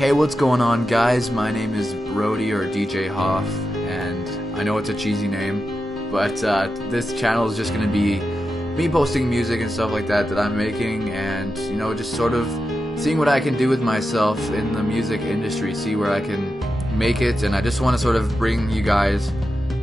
Hey, what's going on, guys? My name is Brody or DJ Hof, and I know it's a cheesy name, but uh, this channel is just gonna be me posting music and stuff like that that I'm making, and you know, just sort of seeing what I can do with myself in the music industry, see where I can make it, and I just want to sort of bring you guys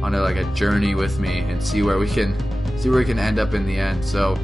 on a, like a journey with me and see where we can see where we can end up in the end. So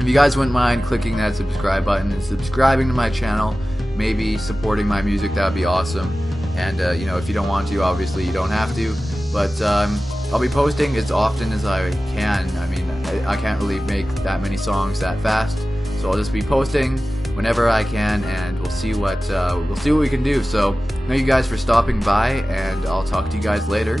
if you guys wouldn't mind clicking that subscribe button and subscribing to my channel, maybe supporting my music, that would be awesome. And uh, you know, if you don't want to, obviously you don't have to. But um, I'll be posting as often as I can. I mean, I, I can't really make that many songs that fast, so I'll just be posting whenever I can, and we'll see what uh, we'll see what we can do. So, thank you guys for stopping by, and I'll talk to you guys later.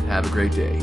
Have a great day.